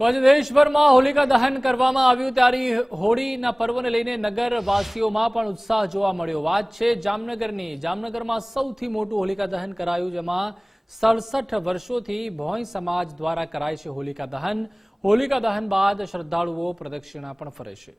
તો આજે દેશભરમાં હોલિકા દહન કરવામાં આવ્યું ત્યારે હોળીના પર્વને લઈને નગરવાસીઓમાં પણ ઉત્સાહ જોવા મળ્યો. વાત છે જામનગરની. જામનગરમાં સૌથી મોટું હોલિકા દહન કરાયું, જેમાં સડસઠ વર્ષોથી ભોંય સમાજ દ્વારા કરાય છે હોલિકા દહન. હોલિકા દહન બાદ શ્રદ્ધાળુઓ પ્રદક્ષિણા પણ ફરે છે.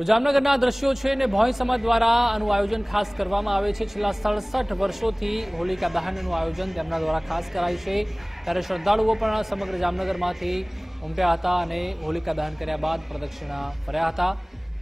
તો જામનગરના દ્રશ્યો છે ને ભોંય સમાજ દ્વારા આનું આયોજન ખાસ કરવામાં આવે છે. છેલ્લા સડસઠ વર્ષોથી હોલિકા દહનનું આયોજન તેમના દ્વારા ખાસ કરાય છે. ત્યારે શ્રદ્ધાળુઓ પણ સમગ્ર જામનગરમાંથી ઉમટ્યા હતા અને હોલિકા દહન કર્યા બાદ પ્રદક્ષિણા ફર્યા હતા.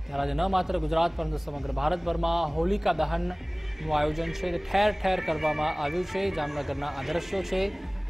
ત્યારે આજે ન માત્ર ગુજરાત, પરંતુ સમગ્ર ભારતભરમાં હોલિકા દહનનું આયોજન છે તે ઠેર ઠેર કરવામાં આવ્યું છે. જામનગરના આ દ્રશ્યો છે,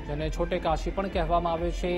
જેને છોટે કાશી પણ કહેવામાં આવે છે.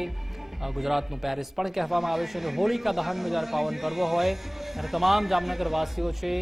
ગુજરાતનું પેરિસ પણ કહેવામાં આવે છે કે હોલિકા દહનનો જ્યારે પાવન પર્વ હોય, ત્યારે તમામ જામનગરવાસીઓ છે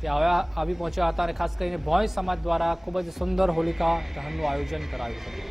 તે આવ્યા, આવી પહોંચ્યા હતા અને ખાસ કરીને ભોય સમાજ દ્વારા ખૂબ જ સુંદર હોલિકા દહનનું આયોજન કરાયું હતું.